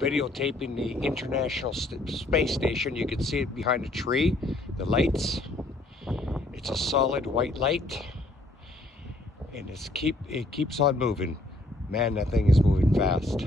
videotaping the International Space Station. You can see it behind a tree, the lights. It's a solid white light. And it's keep it keeps on moving. Man, that thing is moving fast.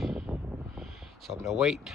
So I'm gonna wait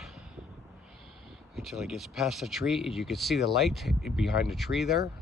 until it gets past the tree. You can see the light behind the tree there.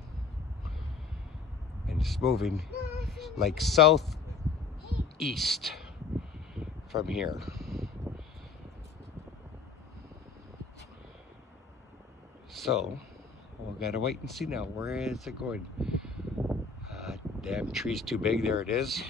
And it's moving like southeast from here. So, we gotta wait and see now. Where is it going? Uh, damn tree's too big. There it is.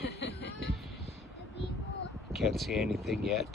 Can't see anything yet.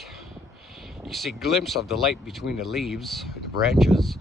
You see a glimpse of the light between the leaves, the branches.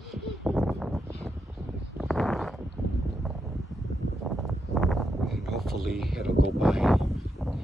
And hopefully it'll go by.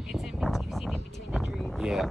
It's in between, you see it between the trees. Yeah.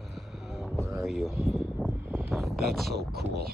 Uh, where are you? That's so cool.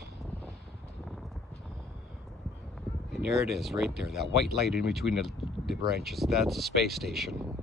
And there it is, right there. That white light in between the, the branches. That's the space station.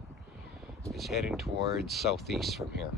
It's heading towards southeast from here.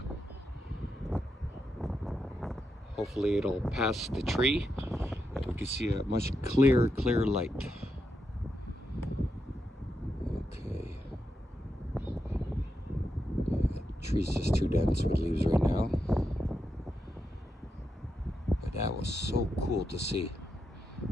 Hopefully it'll pass the tree and we can see a much clearer, clear light. Okay. The tree's just too dense with leaves right now. Was so cool to see.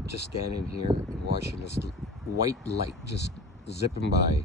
Just standing here and watching this white light just zipping by.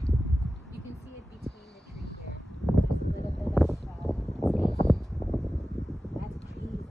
You can see it between the trees there. There's a little bit of uh. That's crazy.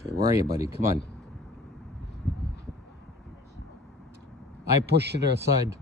Okay, where are you, buddy? Come on. I pushed it aside.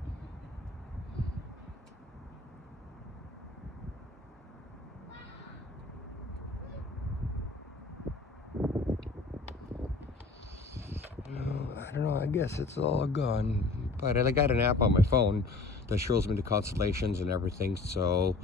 I don't know, I guess it's all gone. But I got an app on my phone that shows me the constellations and everything. So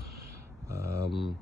um,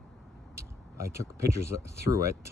I took pictures through it.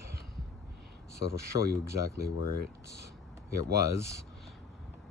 So it'll show you exactly where it's, it was.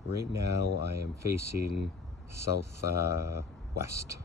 Right now I am facing southwest. uh, west.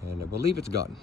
And I believe it's gone.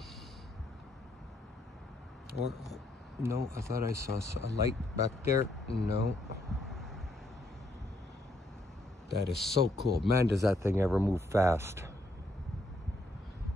Or, no, I thought I saw a light back there. No. That is so cool. Man, does that thing ever move fast.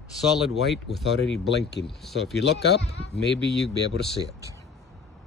Solid white without any blinking. So if you look up, maybe you'll be able to see it.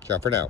Ciao for now.